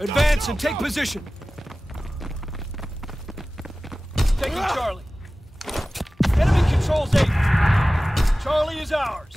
Advance and take position. Taking Charlie. Enemy controls eight. Charlie is ours.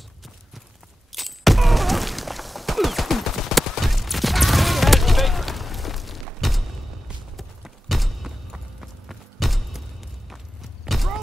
has Baker.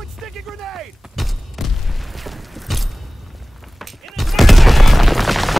stick sticky grenade!